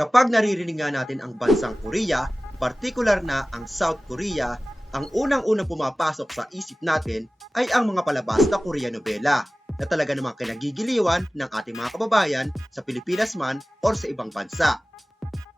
Kapag naririnig nga natin ang bansang Korea, partikular na ang South Korea, ang unang-unang pumapasok sa isip natin ay ang mga palabas na Korean novela na talaga namang kinagigiliwan ng ating mga kababayan sa Pilipinas man or sa ibang bansa.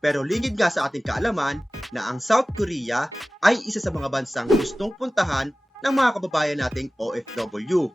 Pero lingid nga sa ating kaalaman na ang South Korea ay isa sa mga bansang gustong puntahan ng mga kababayan nating OFW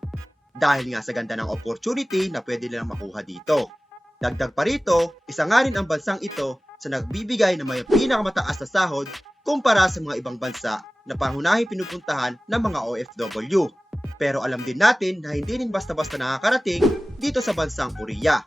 dahil nga sa ganda ng opportunity na pwede nilang makuha dito. Dagdag pa rito, isa nga rin ang bansang ito sa nagbibigay ng may pinakamataas na sahod kumpara sa mga ibang bansa na pangunahing pinupuntahan ng mga OFW. Pero alam din natin na hindi rin basta-basta nakakarating dito sa bansang Korea.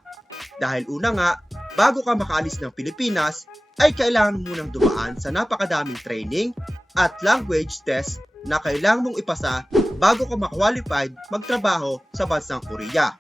Dahil una nga, bago ka makaalis ng Pilipinas, ay kailangan munang dumaan sa napakadaming training at language test na kailangan mong ipasa bago ka makwalified magtrabaho sa bansang Korea.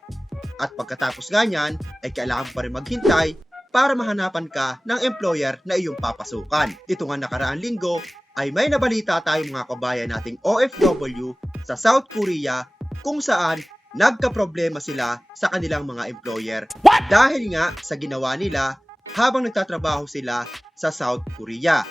At pagkatapos nga niyan, ay kailangan pa rin maghintay para mahanapan ka ng employer na iyong papasukan. Ito nga nakaraang linggo ay may nabalita tayong mga kabayan nating OFW sa South Korea kung saan nagka-problema sila sa kanilang mga employer dahil nga sa ginawa nila habang nagtatrabaho sila sa South Korea.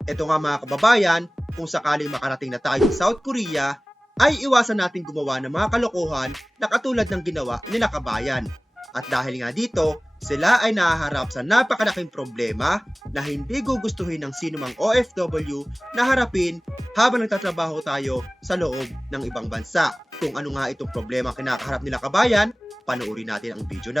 Ito nga mga kababayan, kung sakaling makarating na tayo sa South Korea, ay iwasan natin gumawa ng mga kalokohan na katulad ng ginawa ni Nakabayan. At dahil nga dito, sila ay nahaharap sa napakalaking problema na hindi gugustuhin ng sinumang OFW na harapin habang nagtatrabaho tayo sa loob ng ibang bansa. Kung ano nga itong problema kinakaharap nila kabayan, panoorin natin ang video na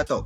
to.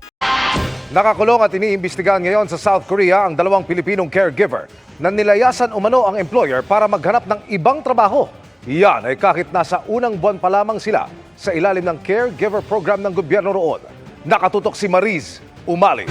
Nakakulong at iniimbestigahan ngayon sa South Korea ang dalawang Pilipinong caregiver na nilayasan umano ang employer para maghanap ng ibang trabaho. Yan ay kahit nasa unang buwan pa lamang sila sa ilalim ng caregiver program ng gobyerno roon. Nakatutok si Mariz Umali.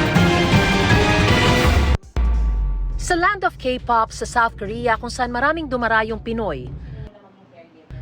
Sa land of K-pop sa South Korea kung saan maraming dumarayong Pinoy,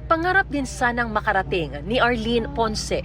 pangarap din sanang makarating ni Arlene Ponce.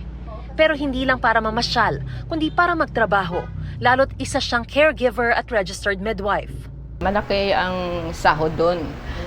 Pero hindi lang para mamasyal, kundi para magtrabaho, lalo't isa siyang caregiver at registered midwife. Malaki ang sahod doon.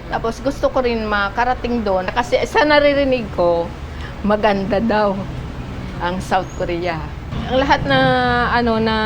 Tapos gusto ko rin makarating doon kasi sa naririnig ko, maganda daw ang South Korea. Ang lahat na ano na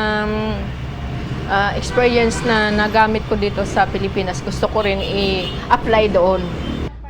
ah, experience na nagamit ko dito sa Pilipinas, gusto ko rin i-apply doon.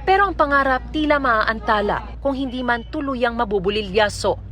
Pero ang pangarap tila maaantala kung hindi man tuluyang mabubulilyaso.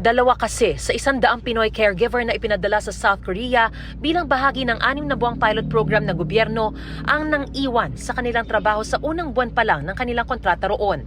Dalawa kasi sa isang daang Pinoy caregiver na ipinadala sa South Korea bilang bahagi ng anim na buwang pilot program ng gobyerno ang nang iwan sa kanilang trabaho sa unang buwan pa lang ng kanilang kontrata roon.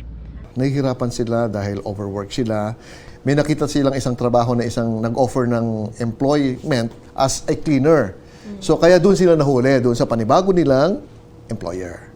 nahihirapan sila dahil overwork sila. May nakita silang isang trabaho na isang nag-offer ng employment as a cleaner. So kaya doon sila nahuli, doon sa panibago nilang employer.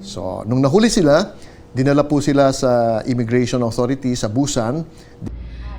So nung nahuli sila, dinala po sila sa Immigration Authority sa Busan.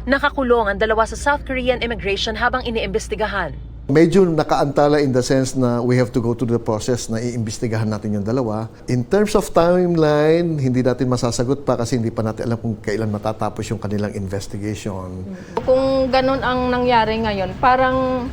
Nakakulong ang dalawa sa South Korean immigration habang iniimbestigahan. Medyo nakaantala in the sense na we have to go through the process na iimbestigahan natin yung dalawa. In terms of timeline, hindi natin masasagot pa kasi hindi pa natin alam kung kailan matatapos yung kanilang investigation. Kung ganun ang nangyari ngayon, parang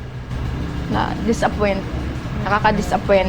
na disappoint, nakaka-disappoint.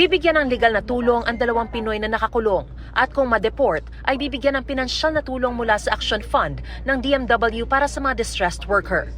Bibigyan ng legal na tulong ang dalawang Pinoy na nakakulong at kung ma-deport ay bibigyan ng pinansyal na tulong mula sa Action Fund ng DMW para sa mga distressed worker.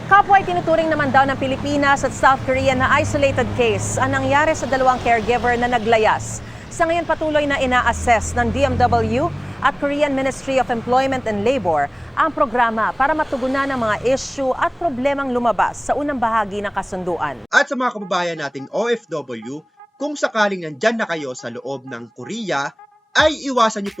Kapwa ay tinuturing naman daw ng Pilipinas at South Korea na isolated case ang nangyari sa dalawang caregiver na naglayas. Sa ngayon patuloy na ina-assess ng DMW at Korean Ministry of Employment and Labor ang programa para matugunan ang mga issue at problemang lumabas sa unang bahagi ng kasunduan. At sa mga kababayan nating OFW, kung sakaling nandyan na kayo sa loob ng Korea, ay iwasan niyo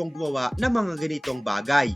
pong gumawa ng mga ganitong bagay.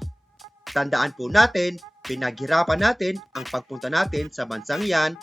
Tandaan po natin, pinaghirapan natin ang pagpunta natin sa bansang yan,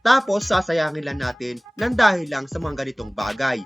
tapos sasayangin lang natin ng dahil lang sa mga ganitong bagay.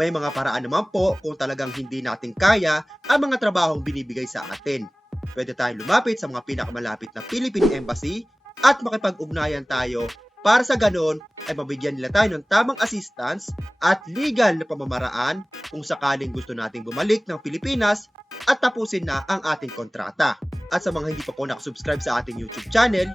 May mga paraan naman po kung talagang hindi natin kaya ang mga trabahong binibigay sa atin. Pwede tayong lumapit sa mga pinakamalapit na Philippine Embassy at makipag-ugnayan tayo para sa ganon ay mabigyan nila tayo ng tamang assistance at legal na pamamaraan kung sakaling gusto nating bumalik ng Pilipinas at tapusin na ang ating kontrata. At sa mga hindi pa po nakasubscribe sa ating YouTube channel,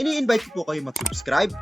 ini-invite ko po kayo mag-subscribe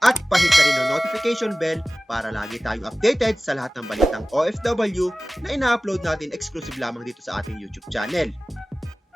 at pahit na rin ang notification bell para lagi tayong updated sa lahat ng balitang OFW na ina-upload natin exclusive lamang dito sa ating YouTube channel.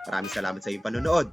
Maraming salamat sa iyong panonood.